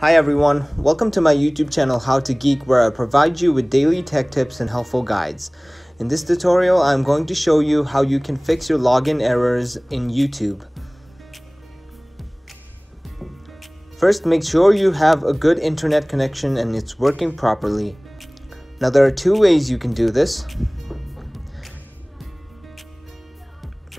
Hi everyone, welcome to my YouTube channel How to Geek where I provide you with daily tech tips and helpful guides. In this tutorial, I'm going to show you how you can fix your login errors in YouTube. First, make sure you have a good internet connection and it's working properly. Now there are two ways you can do this.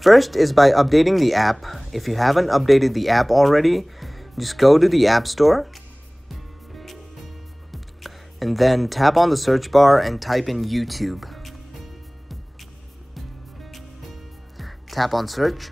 First is by updating the app. If you haven't updated the app already, just go to the App Store and then tap on the search bar and type in YouTube. Tap on search.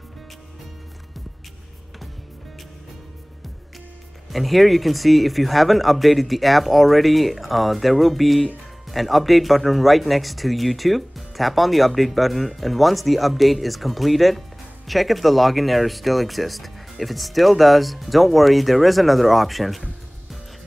And here you can see if you haven't updated the app already, uh, there will be an update button right next to YouTube. Tap on the update button and once the update is completed, check if the login errors still exist. If it still does, don't worry, there is another option.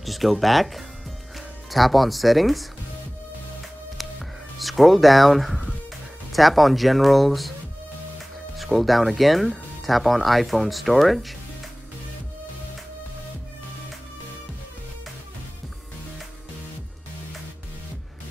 Just go back, tap on settings, scroll down, tap on generals, scroll down again, tap on iPhone storage,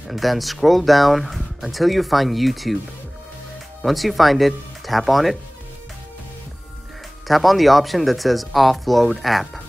and then scroll down until you find YouTube. Once you find it, tap on it Tap on the option that says Offload App.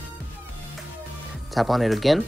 Tap on it again.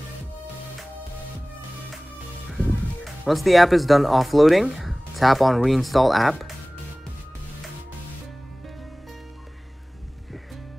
Once the app is done offloading, tap on Reinstall App.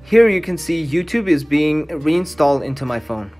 Here you can see YouTube is being reinstalled into my phone.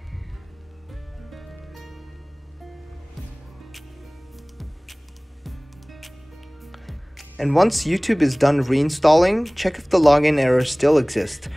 And once YouTube is done reinstalling, check if the login error still exists.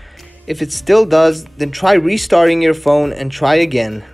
If it still does, then try restarting your phone and try again.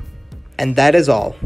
And that is all.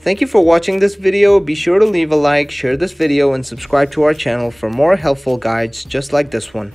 Thank you for watching this video. Be sure to leave a like, share this video, and subscribe to our channel for more helpful guides just like this one.